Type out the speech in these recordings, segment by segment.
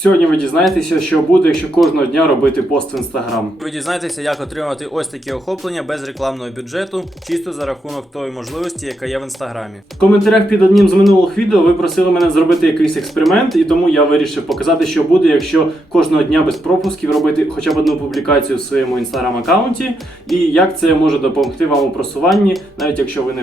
Сьогодні ви дізнаєтеся, що буде, якщо кожного дня робити пост в інстаграм. Ви дізнаєтеся, як отримати ось такі охоплення без рекламного бюджету, чисто за рахунок тої можливості, яка є в інстаграмі. В коментарях під одним з минулих відео ви просили мене зробити якийсь експеримент, і тому я вирішив показати, що буде, якщо кожного дня без пропусків робити хоча б одну публікацію в своєму інстаграм-аккаунті, і як це може допомогти вам у просуванні, навіть якщо ви не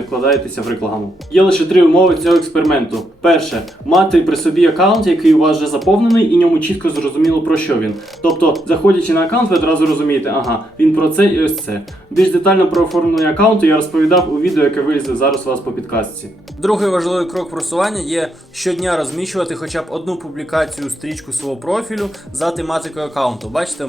вкладаєтеся в рекламу. Є лише три умови цього експерименту. Перше, мати при собі аккаунт, який у вас вже заповнений, і ньому чітко зрозуміло про що він. Тобто, заходячи на аккаунт, ви одразу розумієте, ага, він про це і ось це. Більш детально про оформлення аккаунту я розповідав у відео, яке вилізе зараз у вас по підказці. Другий важливий крок просування є щодня розміщувати хоча б одну публікацію стрічку свого профілю за тематикою аккаунту. Бачите, у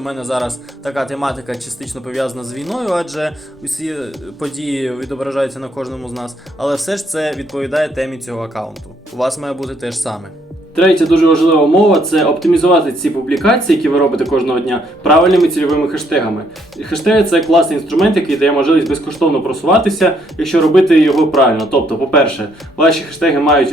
мене зараз така тематика частично пов'язана з війною, адже усі події відображаються на кожному з нас. Але все ж це відповідає темі цього аккаунту. У вас має бути те ж саме. Третя дуже важлива умова це оптимізувати ці публікації, які ви робите кожного дня, правильними цільовими хештегами. Хештеги це класний інструмент, який дає можливість безкоштовно просуватися, якщо робити його правильно. Тобто, по-перше, ваші хештеги мають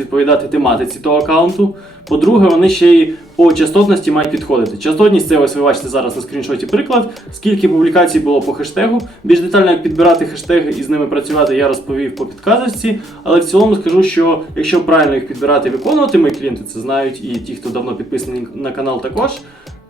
відповідати тематиці того аккаунту. По-друге, вони ще й по частотності мають підходити. Частотність це ось ви бачите зараз на скріншоті приклад. Скільки публікацій було по хештегу. Більш детально як підбирати хештеги і з ними працювати, я розповів по підказочці. Але в цілому скажу, що якщо правильно їх підбирати і виконувати, мої клієнти це знають, і ті, хто давно підписаний на канал, також.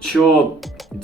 Що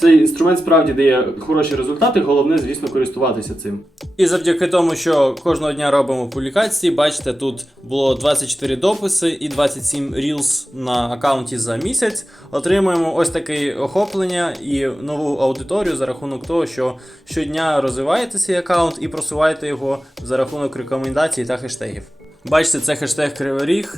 цей інструмент справді дає хороші результати, головне, звісно, користуватися цим. І завдяки тому, що кожного дня робимо публікації, бачите, тут було 24 дописи і 27 reels на аккаунті за місяць. Отримуємо ось таке охоплення і нову аудиторію за рахунок того, що щодня розвиваєте цей аккаунт і просуваєте його за рахунок рекомендацій та хештегів. Бачите, це хештег Кривий Ріг,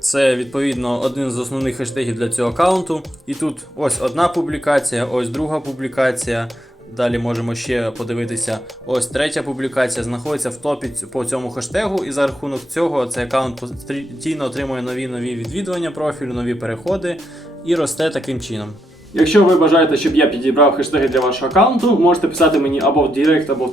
це відповідно один з основних хештегів для цього аккаунту. І тут ось одна публікація, ось друга публікація. Далі можемо ще подивитися. Ось третя публікація знаходиться в топі по цьому хештегу, і за рахунок цього цей аккаунт постійно отримує нові нові відвідування профілю, нові переходи і росте таким чином. Якщо ви бажаєте, щоб я підібрав хештеги для вашого аккаунту, можете писати мені або в Директ, або в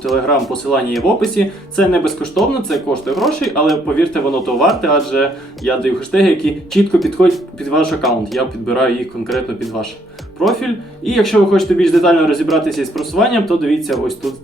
Телеграм, посилання є в описі. Це не безкоштовно, це коштує грошей, але повірте, воно то варте, адже я даю хештеги, які чітко підходять під ваш аккаунт. Я підбираю їх конкретно під ваш профіль. І якщо ви хочете більш детально розібратися із просуванням, то дивіться ось тут.